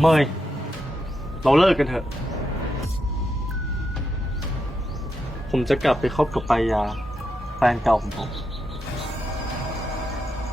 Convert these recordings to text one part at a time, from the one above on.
เมยเราเลิกกันเถอะ ผมจะกลับไปคบกับปายา แฟนเก่าของผม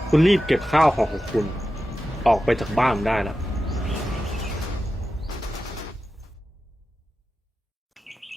คุณรีบเก็บข้าวของของคุณ ออกไปจากบ้านผมได้แล้ว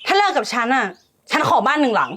ถ้าเลิกกับฉันอะ ฉันขอบ้านหนึ่งหลัง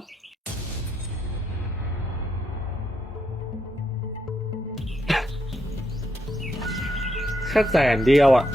แค่แสนเดียวอะ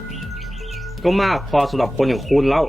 ก็มากพอสำหรับคนอย่างคุณแล้ว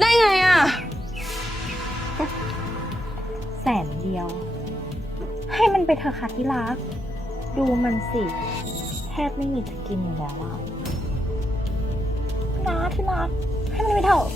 ได้ไงอะ แสนเดียว ให้มันไปเถอะค่ะที่รัก ดูมันสิ แทบไม่มีจะกินอยู่แล้วอะนะที่รัก ให้มันไปเถอะ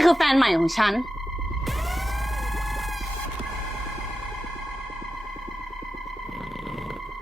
นนี้คือแฟนใหม่ของฉัน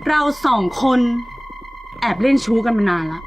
เราสองคนแอบเล่นชู้กันมานานแล้ว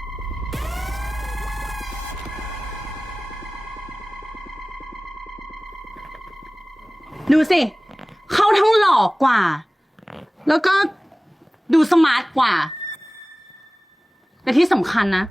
ดูสิ เขาทั้งหลอกกว่า แล้วก็ดูสมาร์ทกว่าแต่ที่สำคัญนะ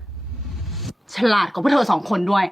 ฉลาดกว่าพวกเธอสองคนด้วย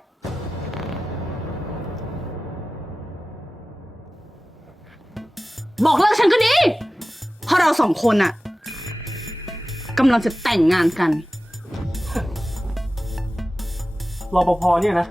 บอกเลิกฉันก็ดี เพราะเราสองคนอะกำลังจะแต่งงานกัน รปภเนี่ยนะ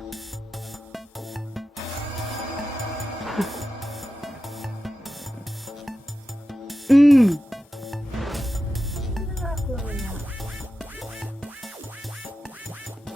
อืม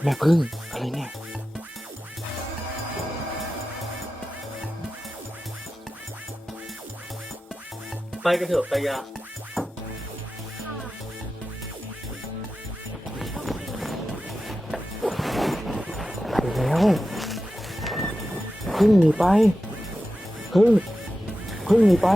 แม่พึ่ง ไรเนี่ยไปกันเถอะปายาไปแล้วพึ่งหนีไปพึ่งพึ่งหนีไป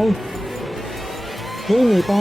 พึ่งหนีไป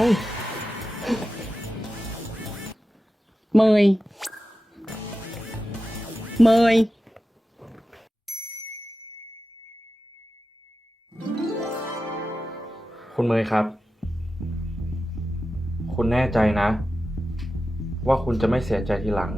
เม คุณเมยครับ คุณแน่ใจนะ ว่าคุณจะไม่เสียใจทีหลัง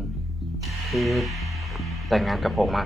ที่แต่งงานกับผมอะ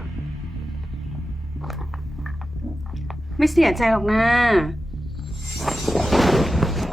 ไม่เสียใจหรอกนะ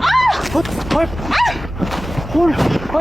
เฮ้ยคุณเฮ้ยเ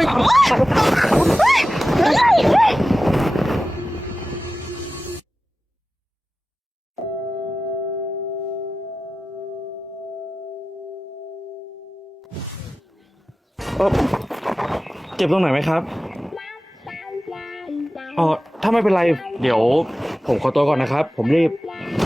ออเจ็บตรงไหนไหมครับอ๋อถ้าไม่เป็นไร เดี๋ยวผมขอตัวก่อนนะครับ ผมรีบ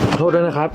ขอโทษด้วยนะครับ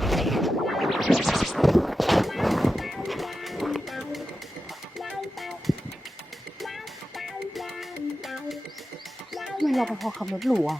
ทำไมรปภขับรถหรูอะ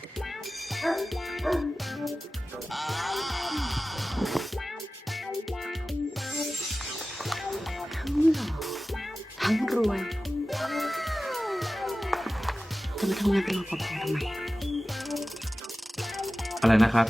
ำงานเป็นรปภทำไม อะไรนะครับ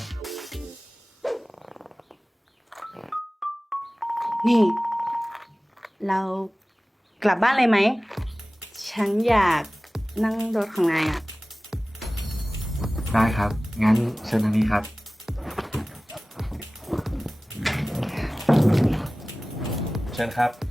นี่ เรากลับบ้านเลยไหม ฉันอยากนั่งรถของนายอะได้ครับ งั้นเชิญทางนี้ครับ เชิญครับ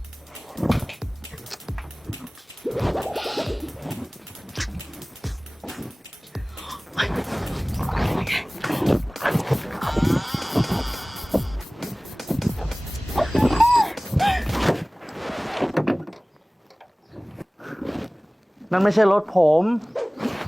นั่นไม่ใช่รถผม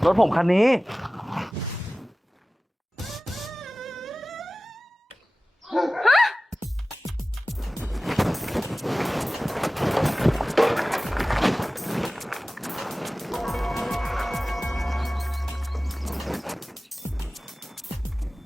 รถผมคันนี้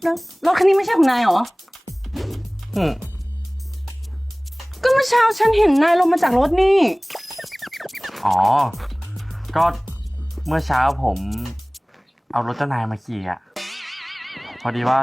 แล้วรถคันนี้ไม่ใช่ของนายเหรอ อืมก็เมื่อเช้าฉันเห็นนายลงมาจากรถนี่ อ๋อ ก็เมื่อเช้าผมเอารถเจ้านายมาขี่อะ พอดีว่า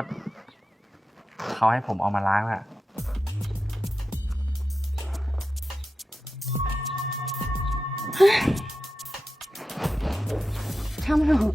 เขาให้ผมเอามาล้างอะ ช่างมันเถอะ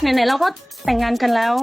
ไหนๆเราก็แต่งงานกันแล้ว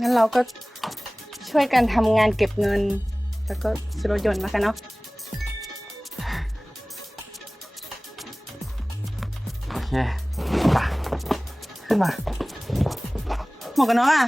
งั้นเราก็ช่วยกันทำงานเก็บเงิน แล้วก็ซื้อรถยนต์มากันเนาะ เคไปขึ้นมา หมวกกันน็อกอะ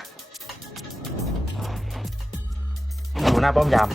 อยู่หน้าป้อมยาม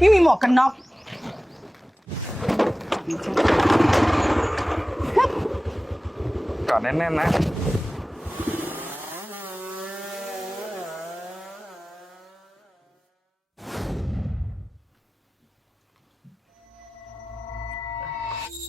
นี่มีหมวกกันน็อกกอดแน่นๆนะ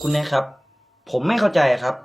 คุณแน็กครับ ผมไม่เข้าใจครับ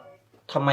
ทำไม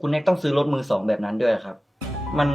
คุณแน็กต้องซื้อรถมือสองแบบนั้นด้วยครับ มัน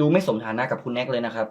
ดูไม่สมฐานะกับคุณแน็กเลยนะครับ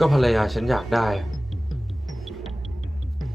ก็ภรรยาฉันอยากได้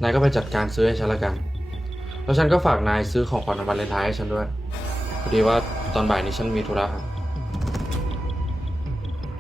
นายก็ไปจัดการซื้อให้ฉันละกัน แล้วฉันก็ฝากนายซื้อของขวัญวันวาเลนไทน์ให้ฉันด้วย พอดีว่าตอนบ่ายนี้ฉันมีธุระครับ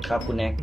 ครับคุณแน็ก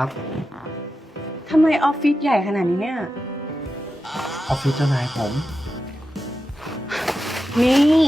ครับทำไมออฟฟิศใหญ่ขนาดนี้เนี่ย ออฟฟิศเจ้านายผม นี่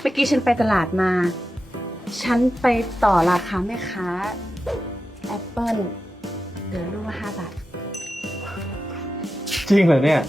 เมื่อกี้ฉันไปตลาดมา ฉันไปต่อราคาแม่ค้าแอปเปิลเหลือลูกละห้าบาท จริงเหรอเนี่ย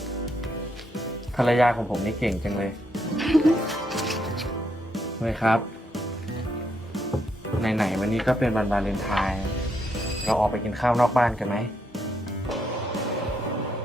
ภรรยาของผมนี่เก่งจังเลย เลยครับ ไหนๆวันนี้ก็เป็นวันวาเลนไทน์ เราออกไปกินข้าวนอกบ้านกันไหม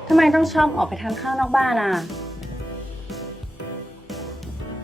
ทำไมต้องชอบออกไปทานข้าวนอกบ้านอะ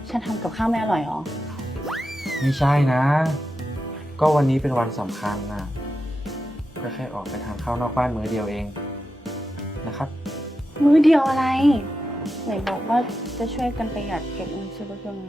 ฉันทำกับข้าวไม่อร่อยหรอ ไม่ใช่นะ ก็วันนี้เป็นวันสำคัญนะก็แค่ออกไปทานข้าวนอกบ้านมื้อเดียวเองนะครับ มื้อเดียวอะไร ไหนบอกว่าจะช่วยกันประหยัดเก็บเงินซื้อรถยนต์ไง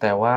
แต่ว่า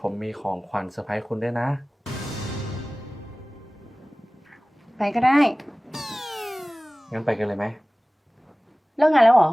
ผมมีของขวัญเซอร์ไพรส์คุณด้วยนะ ไปก็ได้ งั้นไปกันเลยไหม เลิกงานแล้วเหรอ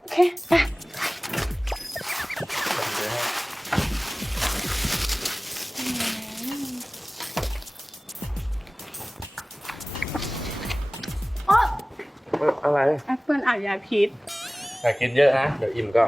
โอเคไปอ๋ออะไรแอปเปิลอาบยาพิษ อย่ากินเยอะนะ เดี๋ยวอิ่มก็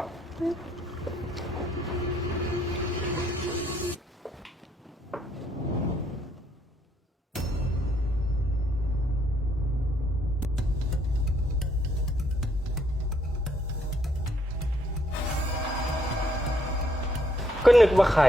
นึกว่าใคร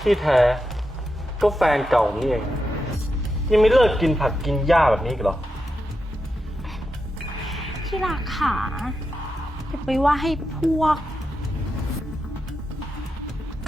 ที่แท้ก็แฟนเก่านี่เอง ยังไม่เลิกกินผักกินหญ้าแบบนี้อีกันหรอ ที่รักขาจะไปว่าให้พวก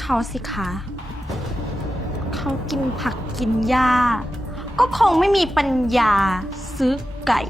เขาสิคะเขากินผักกินหญ้า ก็คงไม่มีปัญญา ซื้อไก่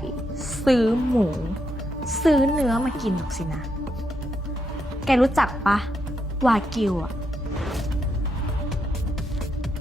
ซื้อหมู ซื้อเนื้อมากินหรอกสินะ แกรู้จักปะ วากิวอะ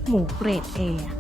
หมูเกรดเอะ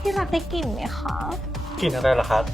ที่รักได้กลิ่นไหมคะ กินอะไรล่ะครับ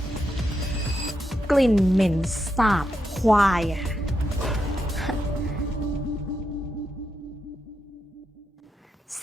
กลิ่นเหม็นสาบควายอะ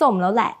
สมแล้วแหละ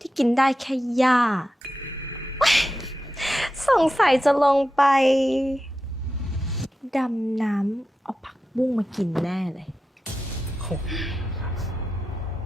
ที่กินได้แค่หญ้า สงสัยจะลงไป ดำน้ำเอาผักบุ้งมากินแน่เลย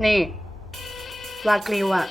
นี่ วากริวอะ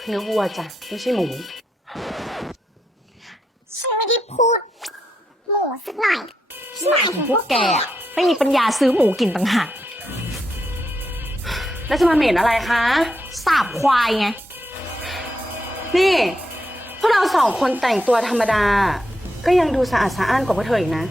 คือเนื้อวัวจ้ะไม่ใช่หมู ฉันไม่ได้พูดหมูสักหน่อยหมายถึงพวกแกอะไม่มีปัญญาซื้อหมูกินต่างหากแล้วจะมาเหม็นอะไรคะ สาบควายไง นี่ พวกเราสองคนแต่งตัวธรรมดา ก็ยังดูสะอาดสะอ้านกว่าพวกเธออีกนะ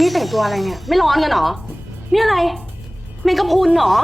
นี่แต่งตัวอะไรเนี่ย ไม่ร้อนกันเหรอ นี่อะไรเมงกะพรุนเหรอ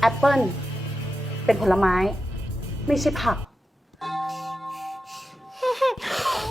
แอปเปิลเป็นผลไม้ ไม่ใช่ผัก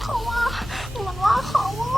เขาว่ามันว่าเขาว่า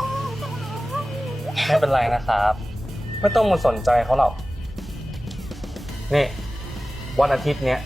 ไม่เป็นไรนะครับ ไม่ต้องมาสนใจเขาหรอก นี่ วันอาทิตย์เนี้ย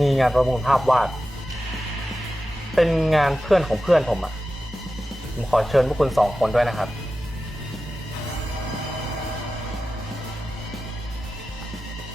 มีงานประมูลภาพวาด เป็นงานเพื่อนของเพื่อนผมอะ่ะ ผมขอเชิญพวกคุณสองคนด้วยนะครับ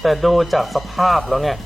แต่ดูจากสภาพแล้วเนี่ย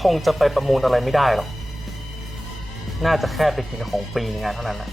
คงจะไปประมูลอะไรไม่ได้หรอก น่าจะแค่ไปกินของฟรีในงานเท่านั้นนะ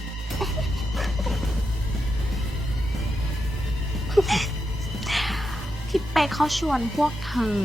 พี่เป๊กเขาชวนพวกเธอ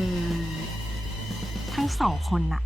ทั้งสองคนน่ะ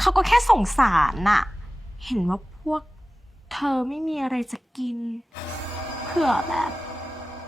เขาก็แค่สงสารน่ะ เห็นว่าพวก เธอไม่มีอะไรจะกิน เผื่อแบบ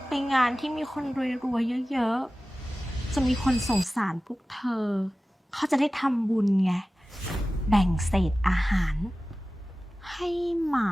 ไปงานที่มีคนรวยๆเยอะๆ จะมีคนสงสารพวกเธอ เขาจะได้ทำบุญไง แบ่งเศษอาหาร ให้หมา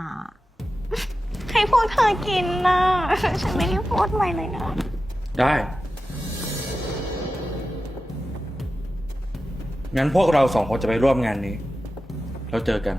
ให้พวกเธอกินนะ ฉันไม่ได้พูดอะไรเลยนะ ได้ งั้นพวกเราสองคนจะไปร่วมงานนี้ แล้วเจอกัน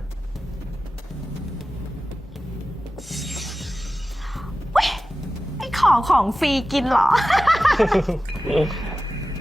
ขอของฟรีกินเหรอ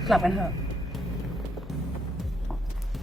กลับกันเถอะ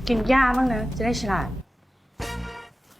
กินหญ้าบ้างนะ จะได้ฉลาด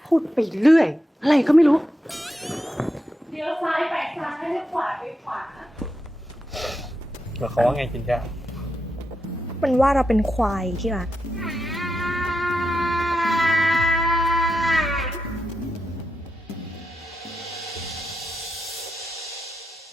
พูดไปเรื่อย อะไรก็ไม่รู้ เดี๋ยวซ้ายไปซ้ายแล้วขวาไปขวาหมายความว่าไงกินแค่มันว่าเราเป็นควายที่รัก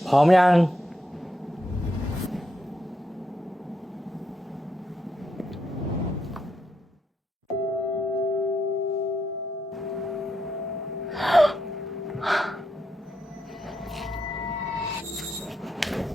พร้อมยัง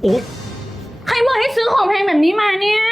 อุ๊ยใครบอกให้ซื้อของแพงแบบนี้มาเนี่ย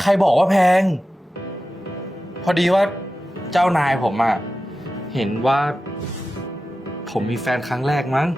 ใครบอกว่าแพง พอดีว่าเจ้านายผมอะเห็นว่า ผมมีแฟนครั้งแรกมั้ง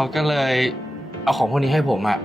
เขาก็เลยเอาของพวกนี้ให้ผมอะ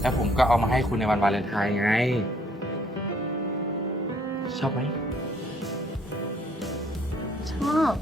แล้วผมก็เอามาให้คุณในวันวาเลนไทน์ไง ชอบไหม ชอบ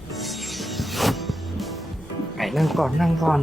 ไอ้นั่งก่อนนั่งก่อน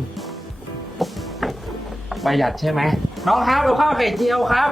ประหยัดใช่ไหม น้องครับเอาข้าวไข่เจียวครับ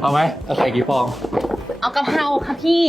เอาไหมเอาไข่กี่ฟอง เอากะเพราค่ะพี่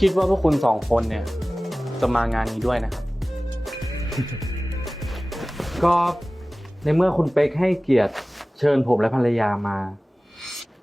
คิดว่าพวกคุณสองคนเนี่ย จะมางานนี้ด้วยนะครับ ก็ในเมื่อคุณเป๊กให้เกียรติเชิญผมและภรรยามา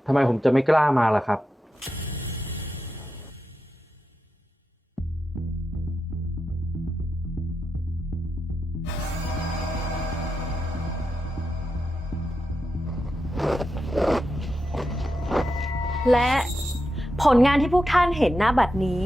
ทำไมผมจะไม่กล้ามาล่ะครับ ลงานที่พวกท่านเห็นหน้าบัดนี้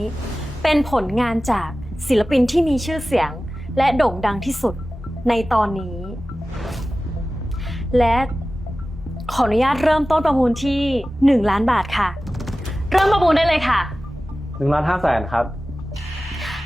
เป็นผลงานจากศิลปินที่มีชื่อเสียง และโด่งดังที่สุดในตอนนี้ และขออนุญาตเริ่มต้นประมูลที่ 1 ล้านบาทค่ะ เริ่มประมูลได้เลยค่ะ หนึ่งล้านห้าแสนครับ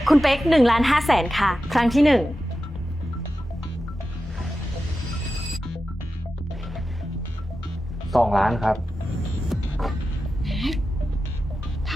คุณเป๊ก1ล้าน5แสนค่ะ ครั้งที่สองล้านครับ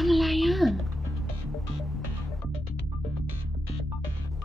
ำอะไรอะ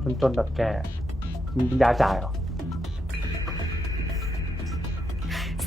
คนจนแบบแกมีปัญญาจ่ายเหรอ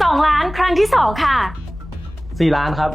1 2ล้านครั้งที่2ค่ะ สี่ล้านครับ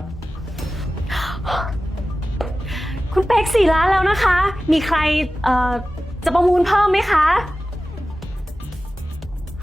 คุณเป๊ก4ล้านแล้วนะคะ มีใครเอ่อจะประมูลเพิ่มไหมคะ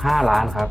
ห้าล้านครับ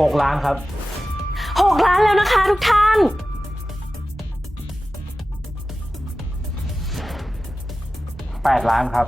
หกล้านครับ หกล้านแล้วนะคะทุกท่าน แปดล้านครับ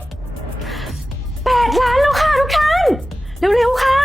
แปดล้านแล้วค่ะทุกท่าน เร็วๆค่ะ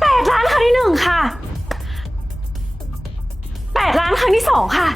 แปดล้านครั้งที่หนึ่งค่ะแปดล้านครั้งที่สองค่ะ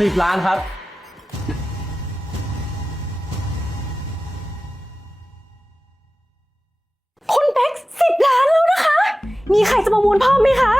สิบล้านครับ คุณเป๊กสิบล้านแล้วนะคะ มีใครจะประมูลเพิ่มไหมคะ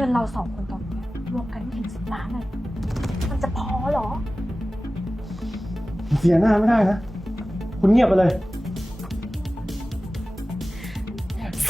งินเราสองคนตอนนี้รวมกันไม่ถึงสิบล้านเลยมันจะพอเหรอ เสียหน้าไม่ได้นะ คุณเงียบไปเลย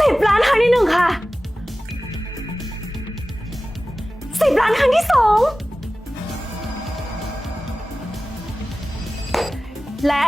สิบล้านครั้งที่หนึ่งค่ะสิบล้านครั้งที่สองและ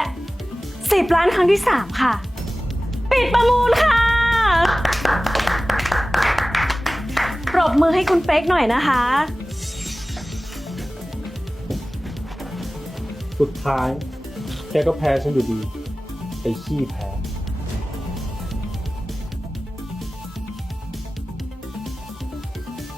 สิบล้านครั้งที่สามค่ะ ปิดประมูลค่ะป รบมือให้คุณเป๊กหน่อยนะคะ สุดท้าย แกก็แพ้ฉันอยู่ดี ไปขี้แพ้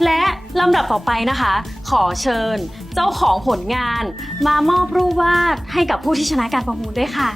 และลำดับต่อไปนะคะ ขอเชิญเจ้าของผลงาน มามอบรูปวาดให้กับผู้ที่ชนะการประมูลด้วยค่ะ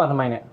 มาทำไมเนี่ย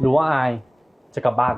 หรือว่าอายจะกลับบ้าน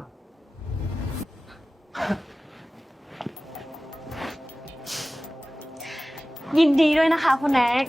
ยินดีด้วยนะคะคุณแน็ก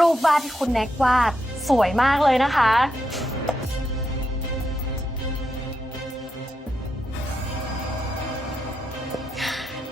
รูปวาดที่คุณแน็กวาดสวยมากเลยนะคะ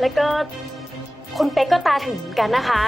แล้วก็คุณเป๊กก็ตาถึงเหมือนกันนะคะ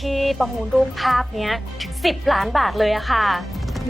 ที่ประมูลรูปภาพเนี้ยถึง 10 ล้านบาทเลยอะค่ะ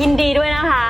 ยินดีด้วยนะคะ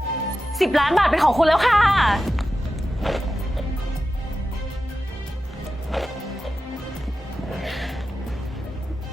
10ล้านบาทเป็นของคุณแล้วค่ะ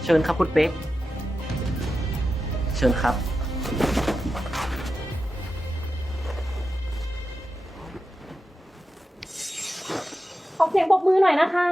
เชิญครับคุณเป๊ก เชิญครับ ขอเสียงปรบมือหน่อยนะคะ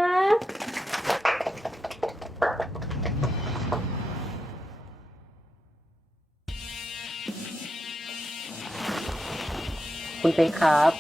เป๊กครับ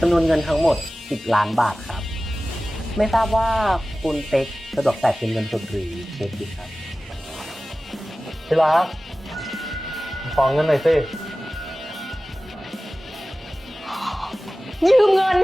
จำนวนเงินทั้งหมด 10 ล้านบาทครับ ไม่ทราบว่าคุณเป๊กสะดวกจ่ายเป็นเงินสดหรือเช็คดีครับที่รักขอเงินหน่อยสิยืมเงิน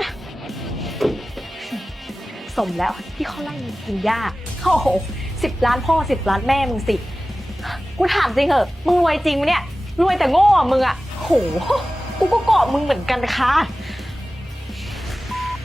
สมแล้วที่เขาไล่มึงกินหญ้าโอ้โหสิบล้านพ่อสิบล้านแม่มึงสิ กูถามจริงเหอะ มึงรวยจริงไหมเนี่ย รวยแต่โง่อะมึงอะโห กูก็เกาะมึงเหมือนกันค่ะ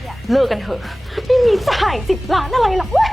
อย่าเลิกกันเถอะ ไม่มีจ่ายสิบล้านอะไรหรอกเว้ย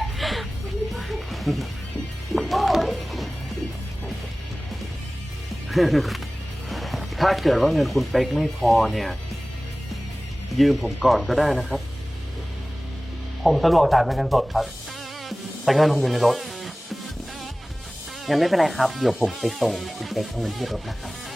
ถ้าเกิดว่าเงินคุณเป๊กไม่พอเนี่ย ยืมผมก่อนก็ได้นะครับ ผมสะดวกจ่ายเป็นเงินสดครับ แต่เงินผมอยู่ในรถ งั้นไม่เป็นไรครับ เดี๋ยวผมไปส่งคุณเป๊กเอาเงินที่รถนะครับเ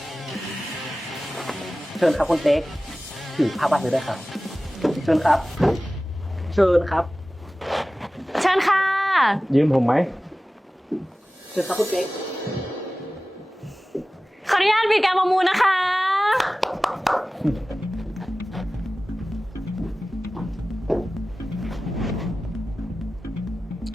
ชิญครับคุณเป๊กถือภาพวาดไปด้วยครับ เชิญครับ เชิญครับเชิญค่ะ ยืมผมไหม เชิญครับคุณเป๊กขออนุญาตปิดการประมูลนะคะ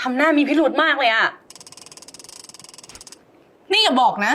ทำหน้ามีพิรุธมากเลยอะนี่ อย่าบอกนะ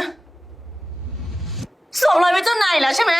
สวมรอยเป็นเจ้านายแล้วใช่ไหม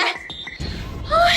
เฮ้ย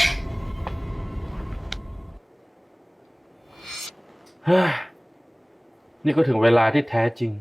นี่ก็ถึงเวลาที่แท้จริง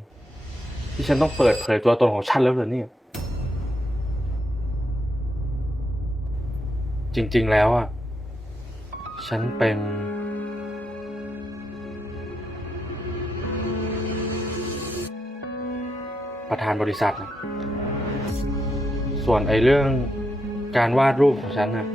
ที่ฉันต้องเปิดเผยตัวตนของฉันแล้วเหรอเนี่ย จริง ๆ แล้วอะ ฉันเป็น ประธานบริษัทนะส่วนไอ้เรื่องการวาดรูปของฉันนะ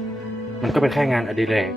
มันก็เป็นแค่งานอดิเรก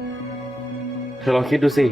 เธอลองคิดดูสิ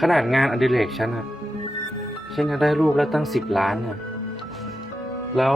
ขนาดงานอดิเรกฉันนะฉันยังได้รูปแล้วตั้งสิบล้านนะแล้ว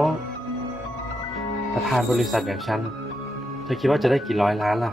ประธานบริษัทอย่างฉัน เธอคิดว่าจะได้กี่ร้อยล้านล่ะ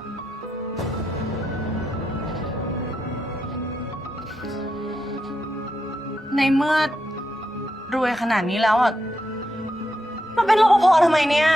ในเมื่อรวยขนาดนี้แล้วอะ มาเป็นรปภทำไมเนี่ย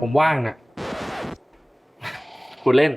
ผมว่างนะคุณเล่น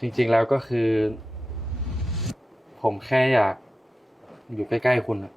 จริงๆแล้วก็คือ ผมแค่อยาก อยู่ใกล้ๆคุณนะ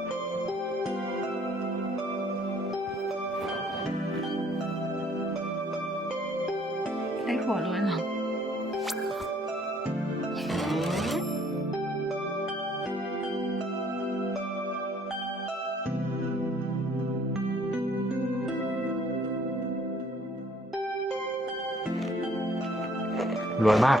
รวยมาก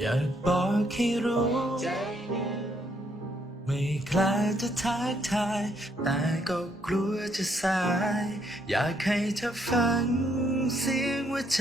อยากบอกให้รู้ไม่กล้าจะทักทาย แต่ก็กลัวจะสาย อยากให้เธอฟังเสียงหัวใจ